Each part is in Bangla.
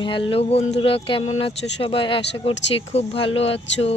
হ্যালো বন্ধুরা, কেমন আছো সবাই? আশা করছি খুব ভালো আছো।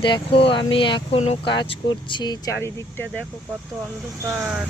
দেখো, আমি এখনও কাজ করছি, চারিদিকটা দেখো কত অন্ধকার।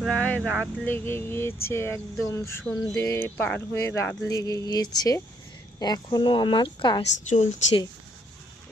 প্রায় রাত লেগে গিয়েছে, একদম সন্ধে পার হয়ে রাত লেগে গিয়েছে। এখনও আমার কাজ চলছে।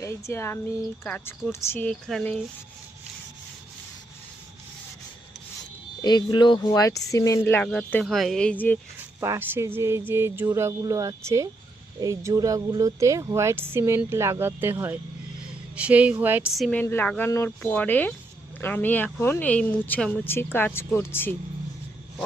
এই যে আমি কাজ করছি এখানে। এগুলো হোয়াইট সিমেন্ট লাগাতে হয়। এই যে পাশে যে যে জোড়াগুলো আছে, এই জোড়াগুলোতে হোয়াইট সিমেন্ট লাগাতে হয়। সেই হোয়াইট সিমেন্ট লাগানোর পরে আমি এখন এই মুছামুছি কাজ করছি।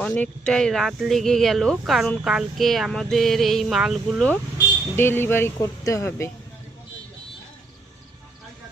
অনেকটাই রাত লেগে গেল, কারণ কালকে আমাদের এই মালগুলো ডেলিভারি করতে হবে।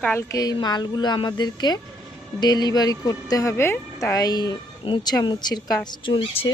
কালকে এই মালগুলো আমাদেরকে ডেলিভারি করতে হবে, তাই মুছামুছির কাজ চলছে।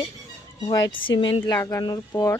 হোয়াইট সিমেন্ট লাগানোর পর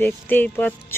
দেখতেই পাচ্ছ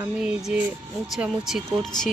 আমি এই যে মুছামুছি করছি।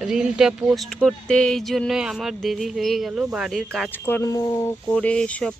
রিলটা পোস্ট করতে এই জন্যই আমার দেরি হয়ে গেল। বাড়ির কাজকর্ম করে সব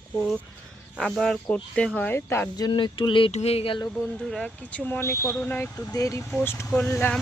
আবার করতে হয়। তার জন্য একটু লেট হয়ে গেল বন্ধুরা। কিছু মনে করো না, একটু দেরি পোস্ট করলাম।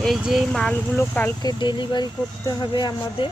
এই যে এই মালগুলো কালকে ডেলিভারি করতে হবে আমাদের।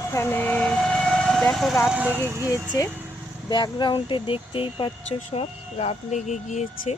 এখানে দেখো রাত লেগে গিয়েছে। ব্যাকগ্রাউন্ডে দেখতেই পাচ্ছ সব। রাত লেগে গিয়েছে।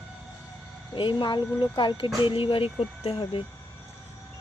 এই মালগুলো কালকে ডেলিভারি করতে হবে।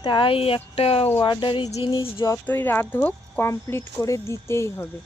তাই একটা অর্ডারি জিনিস যতই রাত হোক কমপ্লিট করে দিতেই হবে।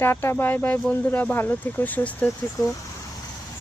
টাটা বাই বাই বন্ধুরা, ভালো থেকো, সুস্থ থেকো।